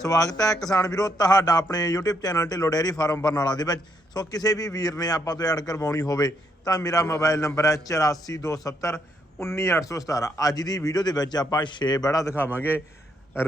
ਸਵਾਗਤ ਹੈ ਕਿਸਾਨ ਵੀਰੋ ਤੁਹਾਡਾ ਆਪਣੇ YouTube channel Dhillon dairy farm Barnala ਦੇ ਵਿੱਚ। ਸੋ ਕਿਸੇ ਵੀ ਵੀਰ ਨੇ ਆਪਾਂ ਤੋਂ ਐਡ ਕਰਵਾਉਣੀ ਹੋਵੇ ਤਾਂ ਮੇਰਾ ਮੋਬਾਈਲ ਨੰਬਰ ਹੈ 8427 19817 ਅੱਜ ਦੀ ਵੀਡੀਓ ਦੇ ਵਿੱਚ ਆਪਾਂ 6 ਬੜਾ ਦਿਖਾਵਾਂਗੇ।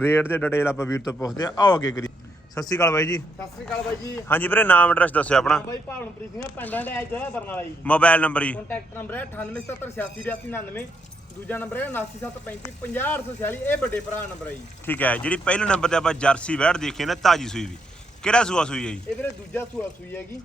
ਰੇਟ ਦੇ ਡਿਟੇਲ ਆਪਾਂ ਵੀਰ ਤੋਂ ਪੁੱਛਦੇ ਆ ਆਓ ਅੱਗੇ ਕਰੀ ਸਤਿ ਸ਼੍ਰੀ ਅਕਾਲ ਬਾਈ ਜੀ। ਸਤਿ ਸ੍ਰੀ ਅਕਾਲ ਬਾਈ ਜੀ। ਹਾਂਜੀ ਵੀਰੇ ਨਾਮ ਐਡਰੈਸ ਦੱਸਿਓ ਆਪਣਾ। ਬਾਈ ਭਾਵਨਪ੍ਰੀਤ ਸਿੰਘ ਪਿੰਡਾਂ ਦੇ ਜਿਹੜਾ ਬਰਨਾਲਾ ਜੀ। ਮੋਬਾਈਲ ਨੰਬਰ ਜੀ। ਕੰਟੈਕਟ ਨੰਬਰ ਹੈ 9877868299 ਦੂਜਾ ਨੰਬਰ ਹੈ 9735 ਇਹ ਵੱਡੇ ਭਰਾ ਨੰਬਰ ਹੈ ਜੀ। ਠੀਕ ਹੈ ਜਿਹੜੀ ਪਹਿਲੇ ਨੰਬਰ ਤੇ ਆਪਾਂ ਜਰਸੀ ਵੈੜ ਦੇਖੀ ਨਾ ਤਾਜੀ ਸੂਈ ਵੀ। ਕਿਹੜਾ ਸੂਆ ਸੂਈ ਹੈ ਜੀ? ਇਹ ਵੀਰੇ ਦੂਜਾ ਸੂਆ ਸੂਈ ਹੈਗੀ।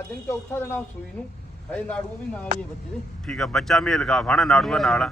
ਅੱਜ ਨੂੰ ਚੌਥਾ ਦਿਨ ਆ ਸੂਈ ਨੂੰ। ਹਜੇ ਨਾੜੂ ਵੀ ਨਾਲ ਹੀ ਹੈ ਬੱਚੇ ਦੇ। ਠੀਕ ਹੈ ਬੱਚਾ ਮੇਲ ਗਾ ਫਾਣਾ ਨਾੜੂਆ ਨਾਲ ਆ।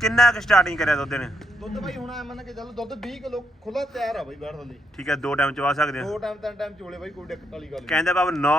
ਕਿੰਨਾ ਕੁ ਸਟਾਰਟਿੰਗ ਕਰਿਆ ਦੁੱਧ ਨੇ ਦੁੱਧ ਬਾਈ ਹੁਣ ਐ ਮੰਨ ਕੇ ਚੱਲ ਦੁੱਧ 20 ਕਿਲੋ ਖੁੱਲਾ ਤਿਆਰ ਆ ਬਾਈ ਬਾਹਰ ਥੱਲੇ ਠੀਕ ਹੈ ਦੋ ਟਾਈਮ ਚਵਾ ਸਕਦੇ ਆ। ਦੋ ਟਾਈਮ ਤਿੰਨ ਟਾਈਮ ਚੋਲੇ ਬਾਈ ਕੋਈ ਦਿੱਕਤ ਵਾਲੀ ਗੱਲ ਨਹੀਂ ਕਹਿੰਦੇ ਬਾਬ 9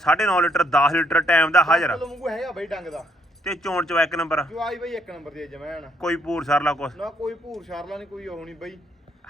9.5 ਲੀਟਰ 10 ਲੀਟਰ ਟਾਈਮ ਦਾ ਹਾਜ਼ਰ ਆ। ਕਿਲੋ ਵਾਂਗੂ ਹੈਗਾ ਬਾਈ ਡੰਗ ਦਾ। ਤੇ ਚੋਣ ਚਵਾ ਇੱਕ ਨੰਬਰ। ਜੋ ਆਈ ਬਾਈ ਇੱਕ ਨੰਬਰ ਦੀ ਜਮੈਨ ਕੋਈ ਪੂਰ ਸਰਲਾ ਕੁਛ। ਨਾ ਕੋਈ ਭੂਰ ਸ਼ਾਰਲਾ ਨਹੀਂ ਕੋਈ ਉਹ ਨਹੀਂ ਬਾਈ।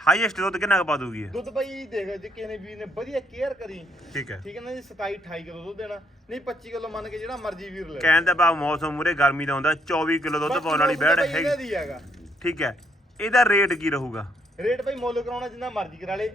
ਹਾਈਐਸਟ ਦੁੱਧ ਕਿੰਨਾ ਕੁ ਪਾ ਦੂਗੀ ਇਹ? ਦੁੱਧ ਬਾਈ ਦੇਖ ਜੇ ਕਿਸੇ ਨੇ ਨੇ ਵਧੀਆ ਕੇਅਰ ਕਰੀ ਠੀਕ ਹੈ। ਠੀਕ ਹੈ ਨਾ ਜੀ 27 28 ਕਿਲੋ ਦੁੱਧ ਦੇਣਾ ਨਹੀਂ 25 ਕਿਲੋ ਮੰਨ ਕੇ ਜਿਹੜਾ ਮਰਜ਼ੀ ਵੀਰ ਲੈ ਕਹਿੰਦੇ ਬਾਬ ਮੌਸਮ ਮੂਰੇ ਗਰਮੀ ਦਾ ਹੁੰਦਾ 24 ਕਿਲੋ ਦੁੱਧ ਪਾਉਣ ਵਾਲੀ ਬੈੜ ਬਾਈ ਹੈਗੀ। ਇਹਦਾ ਦੀ ਹੈਗਾ। ਠੀਕ ਹੈ ਇਹਦਾ ਰੇਟ ਕੀ ਰਹੂਗਾ? ਰੇਟ ਬਾਈ ਮੁੱਲ ਕਰਾਉਣਾ ਜਿੰਨਾ ਮਰਜ਼ੀ ਕਰਾ ਲੇ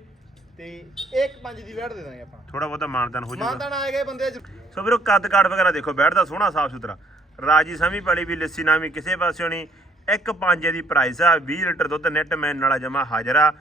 ਤੇ ਇੱਕ ਪੰਜ ਦੀ ਵੈਟ ਦੇ ਦਾਂਗੇ ਆਪਾਂ। ਥੋੜਾ ਬਹੁਤਾ ਮਾਨਦਾਨ ਹੋ ਜਾਊਗਾ। ਮਾਨਤਾਨ ਆਏ ਗਏ ਬੰਦੇ ਚ। ਸੋ ਵੀਰੋ ਕੱਦ ਕਾਠ ਵਗੈਰਾ ਦੇਖੋ ਬੈਠ ਦਾ ਸੋਹਣਾ ਸਾਫ਼ ਸੁਥਰਾ ਰਾਜੀ ਸਮੀ ਪੜੀ ਵੀ ਲੱਸੀ ਨਾਮੀ ਕਿਸੇ ਪਾਸਿਓਂ ਨਹੀਂ। ਇੱਕ ਪੰਜ ਦੀ ਪ੍ਰਾਈਸ ਆ 20 ਲੀਟਰ ਦੁੱਧ ਨੈਟ ਮੈਨ ਵਾਲਾ ਜਮਾ ਹਾਜ਼ਰਾ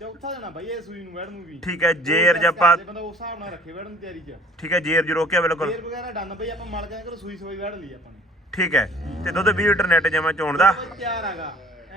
ਚੌਥਾ ਦੇਣਾ ਬਾਈ ਇਹ ਸੂਈ ਨੂੰ ਵੈਟ ਨੂੰ ਵੀ। ਠੀਕ ਹੈ ਜੇਰ ਜੱਪਾ ਬੰਦਾ ਉਸ ਹਿਸਾਬ ਨਾਲ ਰੱਖੇ ਵੈਟ ਨੂੰ ਤਿਆਰੀ ਚ। ਠੀਕ ਹੈ ਜੇਰ ਜੀ ਰੋਕਿਆ ਬਿਲਕੁਲ। ਫੇਰ ਵਗੈਰਾ ਡੰਨ ਬਈ ਆਪਾਂ ਮਲ ਕੇ ਕਰੋ ਸੂਈ ਸੂਈ ਵੈਟ ਲਈ ਆਪਾਂ ਨੇ। ਠੀਕ ਹੈ ਤੇ ਦੁੱਧ 20 ਲੀਟਰ ਨੈਟ ਜਮਾ ਚੋਣ ਦਾ। ਬਾਈ ਤਿਆਰ ਹੈਗਾ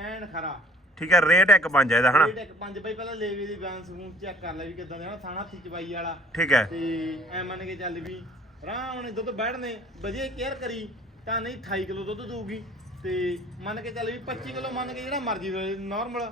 ਐਨ ਖਰਾ। ਠੀਕ ਹੈ ਰੇਟ ਇੱਕ ਪੰਜ ਆ ਇਹਦਾ ਹਨਾ? ਰੇਟ ਇੱਕ ਪੰਜ ਬਾਈ ਪਹਿਲਾਂ ਲੇਵੇ ਦੀ ਬੈਲੈਂਸ ਫੂਨ ਚੈੱਕ ਕਰ ਲੈ ਵੀ ਕਿਦਾਂ ਦੇ ਹਨਾ ਥਾਣਾ ਹੱਥੀ ਚਬਾਈ ਵਾਲਾ। ਠੀਕ ਹੈ। ਤੇ ਐ ਮੰਨ ਕੇ ਚੱਲ ਵੀ ਆਰਾਮ ਨਾਲ ਦੁੱਧ ਬੈਠਨੇ ਵਧੀਆ ਕੇਅਰ ਕਰੀ ਤਾਂ ਨਹੀਂ 28 ਕਿਲੋ ਦੁੱਧ ਦਊਗੀ। ਤੇ ਮੰਨ ਕੇ ਚੱਲ ਵੀ 25 ਕਿਲੋ ਮੰਨ ਕੇ ਜਿਹੜਾ ਮਰਜ਼ੀ ਨਾਰਮਲ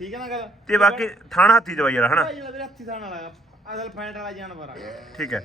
ਠੀਕ ਹੈ ਨਾ ਗੱਲ? ਤੇ ਬਾਕੀ ਥਾਣਾ ਹੱਥੀ ਦਵਾਈ ਵਾਲਾ ਹਨਾ? ਭਾਈ ਹੱਥੀ ਥਾਣ ਵਾਲਾ ਅਸਲ ਫੈਂਟ ਵਾਲਾ ਜਾਨਵਰ ਆ। ਠੀਕ ਹੈ।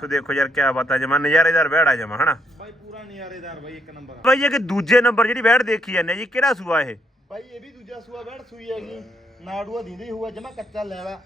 ਸੋ ਦੇਖੋ ਯਾਰ ਕਿਆ ਬਾਤ ਆ ਜਮਾ ਨਜ਼ਾਰੇਦਾਰ ਬੈੜਾ ਜਮਾ ਹਨਾ? ਬਾਈ ਪੂਰਾ ਨਜ਼ਾਰੇਦਾਰ ਬਾਈ ਇੱਕ ਨੰਬਰ ਬਾਈ ਇਹ ਕਿ ਦੂਜੇ ਨੰਬਰ ਜਿਹੜੀ ਬੈੜ ਦੇਖੀ ਜਾਂਦੇ ਜੀ ਕਿਹੜਾ ਸੂਆ ਇਹ? ਬਾਈ ਇਹ ਵੀ ਦੂਜਾ ਸੂਆ ਬੈਠ ਸੂਈ ਹੈਗੀ ਨਾੜੂਆ ਦਿੰਦੇ ਹੋਊਗਾ ਜਮਾ ਕੱਚਾ ਲੈਲਾ।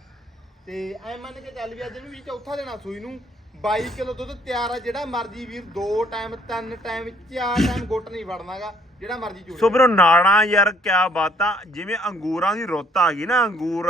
ਤੇ ਐ ਮੰਨ ਕੇ ਚੱਲ ਵੀ ਅੱਜ ਨੂੰ ਵੀ ਚੌਥਾ ਦੇਣਾ ਸੂਈ ਨੂੰ। 22 ਕਿਲੋ ਦੁੱਧ ਤਿਆਰ ਆ ਜਿਹੜਾ ਮਰਜ਼ੀ ਵੀਰ ਦੋ ਟਾਈਮ ਤਿੰਨ ਟਾਈਮ ਚਾਰ ਟਾਈਮ ਗੁੱਟ ਨਹੀਂ ਵੜਨਾਗਾ ਜਿਹੜਾ ਮਰਜ਼ੀ ਚੋਲੇ ਸੋ ਵੀਰੋ ਨਾੜਾਂ ਯਾਰ ਕਿਆ ਬਾਤ ਆ। ਜਿਵੇਂ ਅੰਗੂਰਾਂ ਦੀ ਰੁੱਤ ਆ ਗਈ ਨਾ ਅੰਗੂਰ।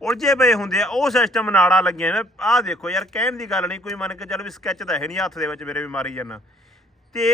ਉਲਝੇ ਪਏ ਹੁੰਦੇ ਆ ਉਹ ਸਿਸਟਮ ਨਾੜਾਂ ਲੱਗੀਆਂ ਮੈਂ ਆਹ ਦੇਖੋ ਯਾਰ ਕਹਿਣ ਦੀ ਗੱਲ ਨਹੀਂ ਕੋਈ ਮੰਨ ਕੇ ਚੱਲ ਵੀ ਸਕੈਚ ਤਾਂ ਹੈ ਨਹੀਂ ਹੱਥ ਦੇ ਵਿੱਚ ਮੇਰੇ ਵੀ ਮਾਰੀ ਜਾਣਾ ਤੇ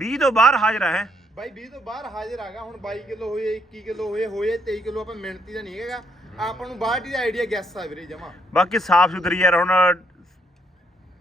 20 ਤੋਂ ਬਾਹਰ ਹਾਜ਼ਰ ਹੈ? ਬਾਈ 20 ਤੋਂ ਬਾਹਰ ਹਾਜ਼ਰ ਆਗਾ ਹੁਣ 22 ਕਿਲੋ ਹੋਏ 21 ਕਿਲੋ ਹੋਏ ਹੋਏ 23 ਕਿਲੋ ਆਪਾਂ ਮਿਹਨਤੀ ਦਾ ਨਹੀਂ ਹੈਗਾ। ਆਪਾਂ ਨੂੰ ਬਾਹਰ ਦੀ ਆਈਡੀਆ ਗੈਸ ਆ ਵੀਰੇ ਜਮਾ। ਬਾਕੀ ਸਾਫ਼ ਸੁਥਰੀ ਯਾਰ ਹੁਣ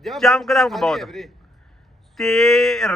ਚਮਕ ਦਮਕ ਬਹੁਤ। ਤੇ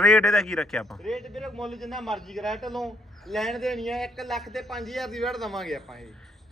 ਰੇਟ ਇਹਦਾ ਕੀ ਰੱਖਿਆ ਆਪਾਂ? ਰੇਟ ਵੀਰੇ ਮੁੱਲ ਜਿੰਨਾ ਮਰਜ਼ੀ ਕਰਾ ਢਲੋਂ ਲੈਣ ਦੇਣੀ ਆ 1 ਲੱਖ ਤੇ 5000 ਦੀ ਵੜ ਦਵਾਂਗੇ ਆਪਾਂ ਇਹ।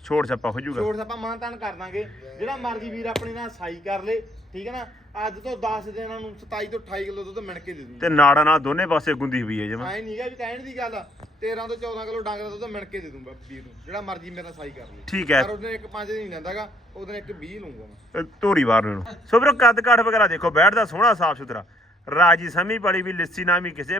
ਛੋੜ ਛੱਪਾ ਹੋ ਜਾਊਗਾ। ਛੋੜ ਆਪਾਂ ਮਾਨਤਾਨ ਕਰ ਦਾਂਗੇ। ਜਿਹੜਾ ਮਰਜ਼ੀ ਵੀਰ ਆਪਣੇ ਨਾਲ ਸਾਈ ਕਰ ਲੇ ਠੀਕ ਹੈ ਨਾ? ਅੱਜ ਤੋਂ 10 ਦਿਨਾਂ ਨੂੰ 27 ਤੋਂ 28 ਕਿਲੋ ਦੁੱਧ ਮਿਣ ਕੇ ਦੇ ਦੂੰਗਾ। ਤੇ ਨਾੜਾਂ ਨਾਲ ਦੋਨੇ ਪਾਸੇ ਗੁੰਦੀ ਹੋਈ ਹੈ ਜਮਾ। ਐ ਨਹੀਂਗਾ ਵੀ ਕਹਿਣ ਦੀ ਗੱਲ 13 ਤੋਂ 14 ਕਿਲੋ ਡੰਗ ਦਾ ਦੁੱਧ ਮਿਣ ਕੇ ਦੇ ਦੂੰਗਾ ਵੀਰ ਨੂੰ ਜਿਹੜਾ ਮਰਜ਼ੀ ਮੇਰੇ ਸਾਈ ਕਰ ਲੇ ਠੀਕ ਹੈ। ਪਰ ਉਹਨੇ ਇੱਕ 5 ਨਹੀਂ ਲੈਂਦਾਗਾ ਉਹਦੇ ਇੱਕ 20 ਲਊਂਗਾ ਮੈਂ। ਧੋਰੀ ਵਾਰ ਨੂੰ ਸੋ ਵੀਰੋ ਕੱਦ ਕਾਠ ਵਗੈਰਾ ਦੇਖੋ ਬੈਠ ਦਾ ਸੋਹਣਾ ਸਾਫ਼ ਸੁਥਰਾ। ਰਾਜੀ ਸਮੀ ਪੜੀ ਵੀ ਲਿੱਸੀ ਨਾਮੀ ਕਿਸੇ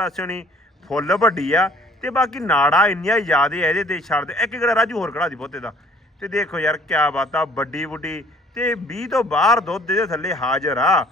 ਪਾਸਿਓਂ ਨਹੀਂ ਫੁੱਲ ਵੱਡੀ ਆ। ਤੇ ਬਾਕੀ ਨਾੜਾ ਇੰਨੀਆਂ ਜ਼ਿਆਦੇ ਆ ਇਹਦੇ ਤੇ ਛੱਡ ਦੇ। ਇੱਕ ਕਿਹੜਾ ਰਾਜੂ ਹੋਰ ਖੜਾ ਦੀ ਬਹੁਤੇ ਦਾ। ਤੇ ਦੇਖੋ ਯਾਰ ਕਿਆ ਬਾਤ ਆ ਵੱਡੀ ਵੱਡੀ ਤੇ 20 ਤੋਂ ਬਾਹਰ ਦੁੱਧ ਦੇ ਥੱਲੇ ਹਾਜ਼ਰ ਆ।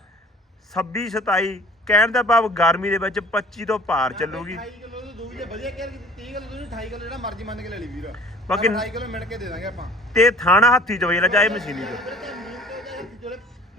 26 27 ਕਹਿਣ ਦਾ ਭਾਵ ਗਰਮੀ ਦੇ ਵਿੱਚ 25 ਤੋਂ ਪਾਰ ਚੱਲੂਗੀ। 28 ਕਿਲੋ ਦੁੱਧ ਦੂਗੀ ਜੇ ਵਧੀਆ ਕੇਅਰ ਕੀਤੀ। 30 ਕਿਲੋ ਦੁੱਧ 28 ਕਿਲੋ ਜਿਹੜਾ ਮਰਜ਼ੀ ਮੰਨ ਕੇ ਲੈ ਲਈ ਵੀਰ। ਬਾਕੀ- 28 ਕਿਲੋ ਮਿਣ ਕੇ ਦੇ ਦਾਂਗੇ ਆਪਾਂ। ਤੇ ਥਾਣਾ ਹੱਥੀ ਚ ਵੇਲਾ ਚਾਹੇ ਮਸ਼ੀਨੀ ਚ।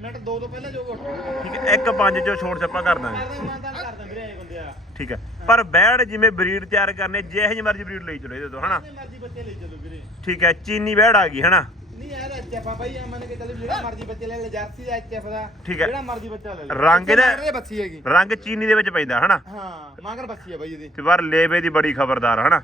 ਮਿੰਟ ਦੋ ਤੋਂ ਪਹਿਲਾਂ ਜੋ ਉੱਠ ਠੀਕ ਹੈ ਇੱਕ ਪੰਜ ਚੋਂ ਛੋੜ ਛੱਪਾ ਕਰ ਦਾਂਗੇ। ਠੀਕ ਹੈ ਪਰ ਬੈੜ ਜਿਵੇਂ ਬਰੀਡ ਤਿਆਰ ਕਰਨੇ ਜਿਹੇ ਜਿਹੀ ਮਰਜ਼ੀ ਬਰੀਡ ਲਈ ਚਲੋ ਇਹਦੇ ਤੋਂ ਹਨਾ? ਮਰਜ਼ੀ ਬੱਚੇ ਲਈ ਚੱਲੋ ਵੀਰੇ। ਠੀਕ ਹੈ ਚੀਨੀ ਬੈੜ ਆ ਗਈ ਹਨਾ? ਨਹੀਂ ਯਾਰ ਐਚਐਫ ਆ ਬਾਈ ਆ ਮੰਨ ਕੇ ਚੱਲ ਜਿਹੜਾ ਮਰਜ਼ੀ ਬੱਚੇ ਲੈ ਲੈ ਜਰਸੀ ਦਾ ਐਚਐਫ ਦਾ ਠੀਕ ਹੈ। ਜਿਹੜਾ ਮਰਜ਼ੀ ਬੱਚਾ ਲੈ ਲੈ ਰੰਗ ਇਹਦਾ- ਬੱਚੀ ਹੈਗੀ। ਰੰਗ ਚੀਨੀ ਦੇ ਵਿੱਚ ਪੈਂਦਾ ਹਨਾ? ਹਾਂ ਮਾਂਗਰ ਬੱਚੀ ਆ ਬਾਈ ਇਹਦੀ। ਤੇ ਪਰ ਲੇਵੇ ਦੀ ਬੜੀ ਖਬਰਦਾਰ ਹਨਾ?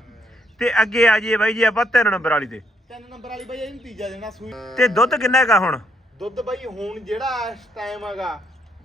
ਤੇ ਅੱਗੇ ਆ ਜਾਈਏ ਬਾਈ ਜੀ ਆਪਾਂ ਤਿੰਨ ਨੰਬਰ ਵਾਲੀ ਤੇ। ਤਿੰਨ ਨੰਬਰ ਵਾਲੀ ਬਾਈ ਇਹਨੂੰ ਤੀਜਾ ਦੇਣਾ ਸੂਈ। ਤੇ ਦੁੱਧ ਕਿੰਨਾ ਹੈਗਾ ਹੁਣ? ਦੁੱਧ ਬਾਈ ਹੁਣ ਜਿਹੜਾ ਇਸ ਟਾਈਮ ਹੈਗਾ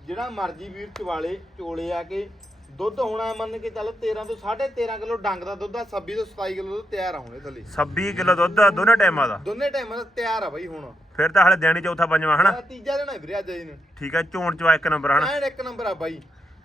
ਜਿਹੜਾ ਮਰਜ਼ੀ ਵੀਰ ਚਵਾਲੇ ਚੋਲੇ ਆ ਕੇ ਦੁੱਧ ਹੋਣਾ ਮੰਨ ਕੇ ਚੱਲ 13 ਤੋਂ 13.5 ਕਿਲੋ ਡੰਗ ਦਾ ਦੁੱਧ ਆ 26 ਤੋਂ 27 ਕਿਲੋ ਦੁੱਧ ਤਿਆਰ ਆ ਹੁਣੇ ਥੱਲੇ 26 ਕਿਲੋ ਦੁੱਧ ਆ ਦੋਨੇ ਟਾਈਮਾਂ ਦਾ? ਦੋਨੇ ਟਾਈਮਾਂ ਦਾ ਤਿਆਰ ਆ ਬਾਈ ਹੁਣ। ਫਿਰ ਤਾਂ ਹਲੇ ਦੇਣੀ ਚੌਥਾ ਪੰਜਵਾਂ ਹਨਾ? ਆਹ ਤੀਜਾ ਦੇਣਾ ਵੀਰੇ ਅੱਜ ਇਹਨੂੰ ਠੀਕ ਹੈ ਚੋਣ ਚਵਾ ਇੱਕ ਨੰਬਰ ਹਨਾ? ਐਨ ਇੱਕ ਨੰਬਰ ਆ ਬਾਈ।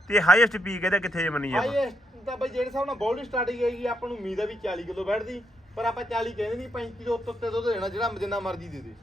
ਤੇ ਹਾਈਐਸਟ ਪੀ ਇਹਦਾ ਕਿੱਥੇ ਜੇ ਮੰਨੀ ਆਪਾਂ ਇਹ ਤਾਂ ਬਾਈ ਜਿਹੜੇ ਹਿਸਾਬ ਨਾਲ ਬੋਲਡ ਸਟਾਰਟਿੰਗ ਹੈਗੀ ਆਪਾਂ ਨੂੰ ਉਮੀਦ ਆ ਵੀ 40 ਕਿਲੋ ਬੈਠਦੀ। ਪਰ ਆਪਾਂ 40 ਕਹਿੰਦੇ ਨਹੀਂ 35 ਤੋਂ ਉੱਤੇ ਦੁੱਧ ਦੇਣਾ ਜਿਹੜਾ ਜਿੰਨਾ ਮਰਜ਼ੀ ਦੇ ਦੇ।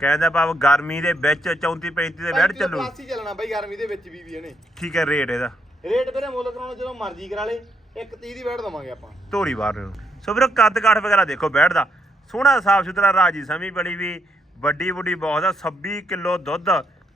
ਕਹਿੰਦਾ ਭਾਵ ਗਰਮੀ ਦੇ ਵਿੱਚ 34 35 ਦੇ ਬੈਠ ਚੱਲੂ। ਪਲੱਸ ਹੀ ਚੱਲਣਾ ਬਾਈ ਗਰਮੀ ਦੇ ਵਿੱਚ ਵੀ ਵੀ ਇਹਨੇ। ਠੀਕ ਹੈ ਰੇਟ ਇਹਦਾ। ਰੇਟ ਵੀਰੇ ਮੁੱਲ ਕਰਾਉਣਾ ਜਦੋਂ ਮਰਜ਼ੀ ਕਰਾ ਲੇ, ਇੱਕ 30 ਦੀ ਬੈਠ ਦਵਾਂਗੇ ਆਪਾਂ। ਧੋਰੀ ਬਾਹਰ ਨੂੰ ਸੋ ਵੀਰੋ, ਕੱਦ ਕਾਠ ਵਗੈਰਾ ਦੇਖੋ ਬੈਠ ਦਾ ਸੋਹਣਾ, ਸਾਫ਼ ਸੁਥਰਾ ਰਾਜੀ ਸਮੀ ਬੜੀ ਵੀ, ਵੱਡੀ ਵੱਡੀ ਬਹੁਤ ਆ 26 ਕਿਲੋ ਦੁੱਧ।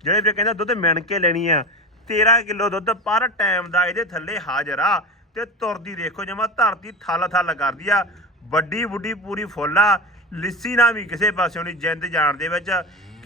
ਜਿਹੜੇ ਵੀ ਕਹਿੰਦਾ ਦੁੱਧ ਮਿਣ ਕੇ ਲੈਣੀ ਆ 13 ਕਿਲੋ ਦੁੱਧ ਪਰ ਟਾਈਮ ਦਾ ਇਹਦੇ ਥੱਲੇ ਹਾਜ਼ਰ ਆ। ਤੇ ਤੁਰਦੀ ਦੇਖੋ, ਜਮਾ ਧਰਤੀ ਥਲ ਥਲ ਕਰਦੀ ਆ। ਵੱਡੀ ਵੱਡੀ ਪੂਰੀ ਫੁੱਲ ਆ। ਲਿੱਸੀ ਨਾ ਵੀ ਕਿਸੇ ਪਾਸਿਓਂ ਨਹੀਂ, ਜਿੰਦ ਜਾਣ ਦੇ ਵਿੱਚ।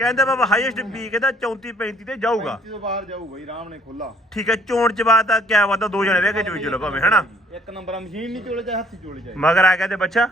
ਕਹਿੰਦਾ ਬਾਬਾ ਹਾਈਐਸਟ ਪੀ ਕੇ ਤਾਂ 34 35 ਤੇ ਜਾਊਗਾ। 35 ਤੋਂ ਬਾਹਰ ਜਾਊਗਾ ਜੀ ਆਰਾਮ ਨੇ ਖੁੱਲਾ ਠੀਕ ਹੈ ਚੋਣ ਚ ਆ ਕਿਆ ਆ ਦੋ ਜਣੇ ਵੇਖ ਕੇ ਚੋਈ ਚਲੋ ਭਾਵੇਂ ਹਨਾ? ਇੱਕ ਨੰਬਰ ਮਸ਼ੀਨ ਨਹੀਂ ਚੋਲੇ ਚਾਹੇ ਹੱਥੀ ਚੋਲੇ ਚਾਹੇ। ਮਗਰ ਆ ਗਿਆ ਤੇ ਬੱਚਾ।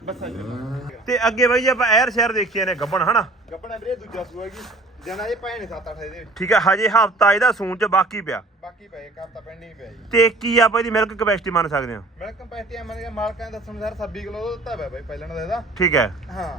ਤੇ ਅੱਗੇ ਬਾਈ ਜੇ ਆਪਾਂ ਐਰ ਸ਼ਹਿਰ ਦੇਖੀਏ ਨੇ ਗੱਬਣ ਹਨਾ? ਗੱਪਣਾ ਵੀਰੇ ਦੂਜਾ ਸੂਆ ਕੀ ਜਣਾ ਇਹ ਭੈਣੇ 7-8 ਇਹਦੇ। ਠੀਕ ਹੈ ਹਜੇ ਹਫਤਾ ਇਹਦਾ ਸੂਣ ਚ ਬਾਕੀ ਪਿਆ। ਬਾਕੀ ਪਏ ਘਰ ਤਾਂ ਪੈਂਡਿੰਗ ਪਿਆ ਜੀ। ਤੇ ਕੀ ਆਪਾਂ ਇਹਦੀ ਮਿਲਕ ਕਪੈਸਿਟੀ ਮੰਨ ਸਕਦੇ ਹਾਂ? ਮਿਲਕ ਕੰਪੈਸਟੀ ਐਮਨ ਦੇ ਮਾਲਕਾਂ ਦੇ ਦੱਸਣ ਅਨੁਸਾਰ 26 ਕਿਲੋ ਦਿੱਤਾ ਹੋਇਆ ਬਾਈ ਪਹਿਲਾਂ ਦਾ ਇਹਦਾ। ਠੀਕ ਹੈ। ਹਾਂ।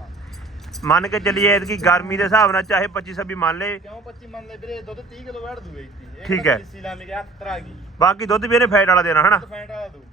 ਮੰਨ ਕੇ ਚੱਲੀਏ ਇਹਦੀ ਗਰਮੀ ਦੇ ਹਿਸਾਬ ਨਾਲ ਚਾਹੇ 25 26 ਮੰਨ ਲੇ ਕਿਉਂ 25 ਮੰਨ ਲੈ ਵੀਰੇ? ਦੁੱਧ 30 ਕਿਲੋ ਵੜ ਦੂਗਾ ਜੀ ਠੀਕ ਹੈ। ਸੀਲਾ ਮੇ ਗਿਆ ਤਰਾ ਗਈ। ਬਾਕੀ ਦੁੱਧ ਵੀ ਇਹਨੇ ਫੈਟ ਵਾਲਾ ਦੇਣਾ ਹਨਾ? ਫੈਂਟ ਵਾਲਾ ਦੂ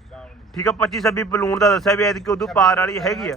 ਠੀਕ ਹੈ 25 26 ਬਲੂਨ ਦਾ ਦੱਸਿਆ ਵੀ ਇਹਦੀ ਉਦੋਂ ਪਾਰ ਵਾਲੀ ਹੈਗੀ ਆ।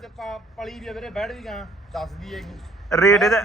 ਪਲੀ ਵੀ ਆ ਵੀਰੇ ਬੈੜ ਵੀ ਗਾਂ। ਦੱਸਦੀ ਹੈਗੀ। ਰੇਟ ਇਹਦਾ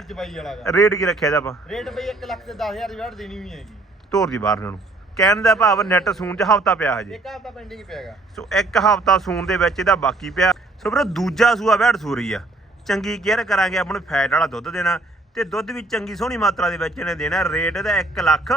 ਰੇਟ ਕੀ ਰੱਖਿਆ ਇਹਦਾ ਆਪਾਂ? ਰੇਟ ਬਈ 1 ਲੱਖ ਤੇ 10000 ਦੀ ਵੜ ਦੇਣੀ ਵੀ ਹੈਗੀ। ਧੋਰ ਦੀ ਬਾਹਰ ਨੂੰ। ਕਹਿਣ ਦਾ ਭਾਵ ਨੈਟ ਸੂਣ ਚ ਹਫਤਾ ਪਿਆ ਹਜੇ। ਇੱਕ ਹਫ਼ਤਾ ਪੈਂਡਿੰਗ ਪਿਆਗਾ ਸੋ ਇੱਕ ਹਫਤਾ ਸੂਣ ਦੇ ਵਿੱਚ ਇਹਦਾ ਬਾਕੀ ਪਿਆ। ਸੋ ਵੀਰੋ ਦੂਜਾ ਸੂਆ ਵੈੜ ਸੂ ਰਹੀ ਆ। ਚੰਗੀ ਕੇਅਰ ਕਰਾਂਗੇ ਆਪਾਂ ਨੂੰ ਫੈਟ ਵਾਲਾ ਦੁੱਧ ਦੇਣਾ। ਤੇ ਦੁੱਧ ਵੀ ਚੰਗੀ ਸੋਹਣੀ ਮਾਤਰਾ ਦੇ ਵਿੱਚ ਇਹਨੇ ਦੇਣਾ ਰੇਟ ਇਹਦਾ 1 ਲੱਖ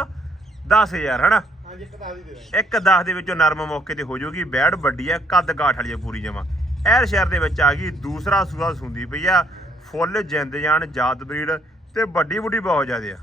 10000 ਹਨਾ? ਹਾਂਜੀ ਇੱਕ ਤਾਂ ਦੀ ਦੇ ਦਾਂਗੇ। ਇੱਕ 10 ਦੇ ਵਿੱਚੋਂ ਨਰਮ ਮੌਕੇ ਤੇ ਹੋ ਜਾਊਗੀ ਬੈੜ ਵੱਡੀ ਆ ਕੱਦ ਕਾਠ ਵਾਲੀ ਆ ਪੂਰੀ ਜਮਾ। ਐਰ ਸ਼ਹਿਰ ਦੇ ਵਿੱਚ ਆ ਗਈ ਦੂਸਰਾ ਸੂਆ ਸੁੰਦੀ ਪਈ ਆ ਫੁੱਲ ਜਿੰਦ ਜਾਨ ਜਾਤ ਬਰੀਡ ਤੇ ਵੱਡੀ ਵੱਡੀ ਬਹੁਤ ਜ਼ਿਆਦੇ ਆ।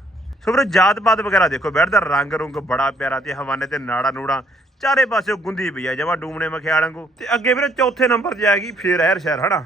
ਸੋ ਵੀਰੋ ਜਾਤ ਪਾਤ ਵਗੈਰਾ ਦੇਖੋ ਬੈੜ ਦਾ ਰੰਗ ਰੁੰਗ ਬੜਾ ਪਿਆਰਾ ਤੇ ਹਵਾਨੇ ਤੇ ਨਾੜਾ ਨੂੜਾ ਚਾਰੇ ਪਾਸੇ ਗੁੰਦੀ ਪਈ ਆ ਜਮਾ ਡੂਮਣੇ ਮਖਿਆਲ ਵਾਂਗੂ। ਤੇ ਅੱਗੇ ਵੀਰੇ ਚੌਥੇ ਨੰਬਰ ਤੇ ਆ ਗਈ ਫੇਰ ਐਰ ਸ਼ਹਿਰ ਹਨਾ?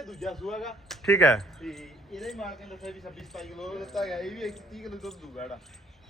ਇਹ ਦੂਜਾ ਸੂਆਗਾ ਠੀਕ ਹੈ। ਤੇ ਇਹਦਾ ਹੀ ਮਾਲਕਾਂ ਨੇ ਦੱਸਿਆ ਵੀ 26 27 ਕਿਲੋ ਦਿੱਤਾ ਗਿਆ। ਇਹ ਵੀ 30 ਕਿਲੋ ਦੁੱਧ ਦੂਗਾ ਇਹਦਾ।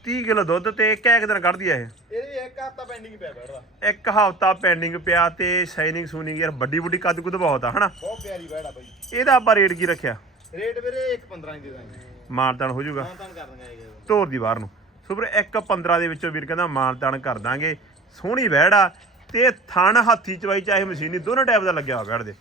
30 ਕਿਲੋ ਦੁੱਧ ਤੇ ਇੱਕ ਇੱਕ ਦਿਨ ਕੱਢਦੀ ਆ ਇਹ। ਇਹਦੇ ਇੱਕ ਹਫ਼ਤਾ ਪੈਂਡਿੰਗ ਪਿਆ ਬੈਠਦਾ ਇੱਕ ਹਫਤਾ ਪੈਂਡਿੰਗ ਪਿਆ ਤੇ ਸ਼ਾਈਨਿੰਗ ਸੂਨਿੰਗ ਯਾਰ ਵੱਡੀ ਵੱਡੀ ਕੱਦ ਕੁੱਦ ਬਹੁਤ ਆ ਹਨਾ? ਬਹੁਤ ਪਿਆਰੀ ਬੈੜਾ ਬਾਈ। ਇਹਦਾ ਆਪਾਂ ਰੇਟ ਕੀ ਰੱਖਿਆ? ਰੇਟ ਵੀਰੇ 1.15 ਦੀ ਦੇ ਦਾਂਗੇ। ਮਾਨਤਾਨ ਹੋ ਜਾਊਗਾ। ਹਾਂ ਤਾਂ ਕਰ ਦਾਂਗੇ ਇਹ ਧੋਰ ਦੀ ਬਾਹਰ ਨੂੰ। ਸੋ ਵੀਰੇ ਇੱਕ 15 ਦੇ ਵਿੱਚੋਂ ਵੀਰ ਕਹਿੰਦਾ ਮਾਨਤਾਨ ਕਰ ਦਾਂਗੇ। ਸੋਹਣੀ ਵਹਿੜਾ ਤੇ ਥਣ ਹੱਥੀ ਚਵਾਈ ਚਾਹੇ ਮਸ਼ੀਨੀ ਦੋਨੋਂ ਟਾਈਪ ਦਾ ਲੱਗਿਆ ਹੋਇਆ ਵਹਿੜ ਦੇ।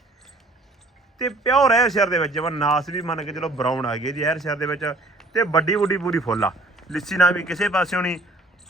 ਤੇ ਪਿਓਰ ਐਰ ਸ਼ਹਿਰ ਦੇ ਵਿੱਚ ਜਮਾ ਨਾਸ ਵੀ ਮੰਨ ਕੇ ਚਲੋ ਬਰਾਊਨ ਆ ਗਈ ਜੀ ਐਰ ਸ਼ਹਿਰ ਦੇ ਵਿੱਚ ਤੇ ਵੱਡੀ ਵੱਡੀ ਪੂਰੀ ਫੁੱਲ ਆ। ਲਿੱਸੀ ਨਾ ਵੀ ਕਿਸੇ ਪਾਸਿਓਂ ਨਹੀਂ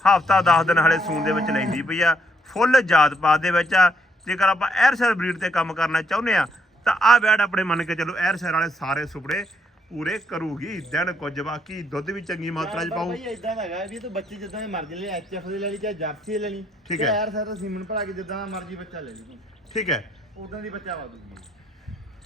ਹਫਤਾ 10 ਦਿਨ ਹਲੇ ਸੂਨ ਦੇ ਵਿੱਚ ਲੈਂਦੀ ਪਈ ਆ। ਫੁੱਲ ਜਾਤ ਪਾਤ ਦੇ ਵਿੱਚ ਆ। ਜੇਕਰ ਆਪਾਂ ਐਰ ਸ਼ਹਿਰ ਬਰੀਡ ਤੇ ਕੰਮ ਕਰਨਾ ਚਾਹੁੰਦੇ ਆ ਤਾਂ ਆਹ ਬੈਡ ਆਪਣੇ ਮੰਨ ਕੇ ਚਲੋ ਐਰ ਸ਼ਹਿਰ ਵਾਲੇ ਸਾਰੇ ਸੁਪੜੇ ਪੂਰੇ ਕਰੂਗੀ। ਦਿਨ ਕੁਝ ਬਾਕੀ ਦੁੱਧ ਵੀ ਚੰਗੀ ਮਾਤਰਾ 'ਚ ਪਾਉ ਭਾਈ ਇਦਾਂ ਦਾ ਹੈਗਾ ਵੀ ਇਹ ਤਾਂ ਬੱਚੇ ਜਿੱਦਾਂ ਦੇ ਮਰਜ਼ੀ ਲੈ ਐਚਐਫ ਦੇ ਲੈ ਲਈ ਚਾਹੇ ਜਰਸੀ ਦੇ ਲੈ ਲਈ। ਠੀਕ ਹੈ। ਯਾਰ ਸਰ ਸੀਮਨ ਭਰਾ ਕੇ ਜਿੱਦਾਂ ਦਾ ਮਰਜ਼ੀ ਬੱਚਾ ਲੈ ਲਈ। ਤੂੰ ਠੀਕ ਹੈ। ਉਦਾਂ ਦੀ ਬੱਚਾ ਵਾਦੂਗੀ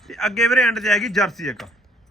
ਤੇ ਅੱਗੇ ਵੀਰੇ ਐਂਡ ਤੇ ਹੈਗੀ ਜਰਸੀ ਇੱਕ।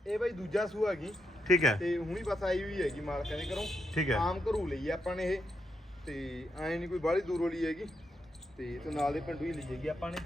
ਇਹ ਬਾਈ ਦੂਜਾ ਸੂ ਹੈਗੀ। ਠੀਕ ਹੈ। ਤੇ ਹੁਣੀ ਬਸ ਆਈ ਹੋਈ ਹੈਗੀ ਮਾਲਕਾਂ ਦੇ ਘਰੋਂ। ਠੀਕ ਹੈ। ਆਮ ਘਰੂ ਲਈ ਆ ਆਪਾਂ ਨੇ ਇਹ। ਤੇ ਐ ਨਹੀਂ ਕੋਈ ਬਾਹਲੀ ਦੂਰੋਂ ਲਈ ਹੈਗੀ। ਤੇ ਤੇ ਨਾਲ ਦੇ ਪਿੰਡੋਂ ਹੀ ਲਈ ਹੈਗੀ ਆਪਾਂ ਨੇ।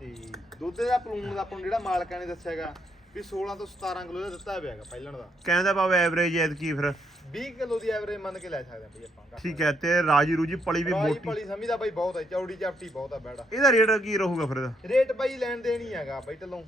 ਤੇ ਦੁੱਧ ਦਾ ਪਲੂਣ ਦਾ ਆਪਾਂ ਨੂੰ ਜਿਹੜਾ ਮਾਲਕਾਂ ਨੇ ਦੱਸਿਆਗਾ ਵੀ 16 ਤੋਂ 17 ਕਿਲੋ ਦਾ ਦਿੱਤਾ ਪਿਆਗਾ ਪਹਿਲਣ ਦਾ। ਕਹਿੰਦਾ ਬਾਬਾ ਐਵਰੇਜ ਐਤ ਕੀ ਫਿਰ। 20 ਕਿਲੋ ਦੀ ਐਵਰੇਜ ਮੰਨ ਕੇ ਲੈ ਸਕਦੇ ਆ ਬਈ ਆਪਾਂ ਠੀਕ ਹੈ। ਤੇ ਰਾਜੀ ਰੂਜੀ ਪਲੀ ਵੀ ਮੋਟੀ ਪਲੀ ਸਮਝਦਾ ਬਾਈ ਬਹੁਤ ਹੈ ਚੌੜੀ ਚਾਪਟੀ ਬਹੁਤ ਆ ਬੈੜਾ ਇਹਦਾ ਰੇਟ ਕੀ ਰਹੂਗਾ ਫਿਰ ਇਹਦਾ? ਰੇਟ ਬਾਈ ਲੈਣ ਦੇਣ ਹੀ ਹੈਗਾ ਬਾਈ ਢੱਲੋਂ।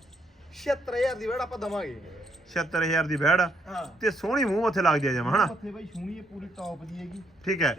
76000 ਦੀ ਬੈੜ ਆਪਾਂ ਦਵਾਂਗੇ। 76000 ਦੀ ਬੈੜ ਤੇ ਸੋਹਣੀ ਮੂੰਹ ਮੱਥੇ ਲੱਗਦੀ ਆ ਜਮਾ ਹਨਾ? ਉੱਥੇ ਬਾਈ ਸੋਹਣੀ ਹੈ ਪੂਰੀ ਟੌਪ ਦੀ ਹੈਗੀ। ਠੀਕ ਹੈ।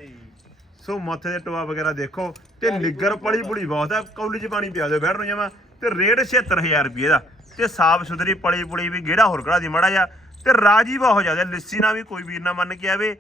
ਸੋ ਮੱਥੇ ਦੇ ਟੋਆ ਵਗੈਰਾ ਦੇਖੋ ਤੇ ਨਿੱਗਰ ਪਲੀ ਪੁਲੀ ਬਹੁਤ ਆ ਕੌਲੀ ਚ ਪਾਣੀ ਪਿਆ ਦਿਓ ਬੈੜ ਨੂੰ ਜਮਾ। ਤੇ ਰੇਟ 76000 ਰੁਪਏ ਦਾ। ਤੇ ਸਾਫ਼ ਸੁਥਰੀ ਪਲੀ ਪੁਲੀ ਵੀ ਗੇੜਾ ਹੋਰ ਕੜਾ ਦੀ ਮੜਾ ਜਾ ਤੇ ਰਾਜੀ ਬਹੁਤ ਜ਼ਿਆਦਾ ਲਿੱਸੀ ਨਾ ਵੀ ਕੋਈ ਵੀਰ ਨਾ ਮੰਨ ਕੇ ਆਵੇ।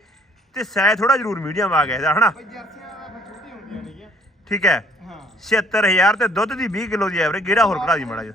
ਤੇ ਸੈ ਥੋੜਾ ਜ਼ਰੂਰ ਮੀਡੀਅਮ ਆ ਗਿਆ ਇਹਦਾ ਹਨਾ? ਠੀਕ ਹੈ। ਹਾਂ। 76000 ਤੇ ਦੁੱਧ ਦੀ 20 ਕਿਲੋ ਦੀ ਐਵਰੇਜ ਗੇੜਾ ਹੋਰ ਕੜਾ ਦੀ ਮੜਾ ਜਾ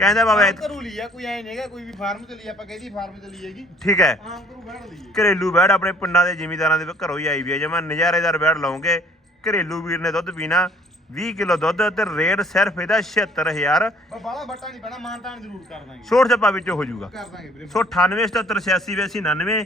17 ਕਿਲੋ ਐਨ ਦੁੱਧ ਹੋਇਆ ਬਾਈ ਇਹਨੇ ਕਹਿੰਦਾ ਬਾਬਾ ਆਮ ਘਰੂ ਲਈ ਆ ਕੋਈ ਐ ਨਹੀਂ ਹੈਗਾ ਕੋਈ ਵੀ ਫਾਰਮ ਚ ਲਈ ਆਪਾਂ ਕਹਿੰਦੀ ਫਾਰਮ ਚ ਲਈ ਹੈਗੀ? ਠੀਕ ਹੈ। ਆਮ ਘਰੂ ਬੈਠ ਲਈ ਘਰੇਲੂ ਬੈੜ ਆਪਣੇ ਪਿੰਡਾਂ ਦੇ ਜ਼ਿਮੀਂਦਾਰਾਂ ਦੇ ਘਰੋਂ ਹੀ ਆਈ ਵੀ ਹੈ। ਜਮਾ ਨਜ਼ਾਰੇਦਾਰ ਬੈੜ ਲਾਉਂਗੇ। ਘਰੇਲੂ ਵੀਰ ਨੇ ਦੁੱਧ ਪੀਣਾ 20 ਕਿਲੋ ਦੁੱਧ ਤੇ ਰੇਟ ਸਿਰਫ ਇਹਦਾ 76000 ਬਾਲਾ ਬੱਟਾ ਨਹੀਂ ਪੈਣਾ ਮਾਨਤਾਨ ਜ਼ਰੂਰ ਕਰ ਦਾਂਗੇ। ਛੋਟ ਛੱਪਾ ਵਿੱਚੋਂ ਹੋ ਜਾਊਗਾ। ਕਰ ਦਾਂਗੇ ਵੀਰੇ ਸੋ 98 77 86 82 99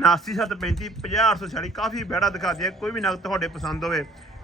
99735 50846 ਕਾਫੀ ਬੈੜਾ ਦਿਖਾ ਦਿਆ ਕੋਈ ਵੀ ਨਗ ਤੁਹਾਡੇ ਪਸੰਦ ਹੋਵੇ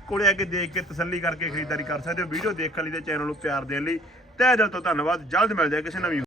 ਕੋਲੇ ਆ ਕੇ ਦੇਖ ਕੇ ਤਸੱਲੀ ਕਰਕੇ ਖਰੀਦਦਾਰੀ ਕਰ ਸਕਦੇ ਹੋ। ਵੀਡੀਓ ਦੇਖਣ ਲਈ ਤੇ ਚੈਨਲ ਨੂੰ ਪਿਆਰ ਦੇਣ ਲਈ ਤਹਿ ਦਿਲ ਤੋਂ ਧੰਨਵਾਦ ਜਲਦ ਮਿਲਦੇ ਆ ਕਿਸੇ ਨਵੀਂ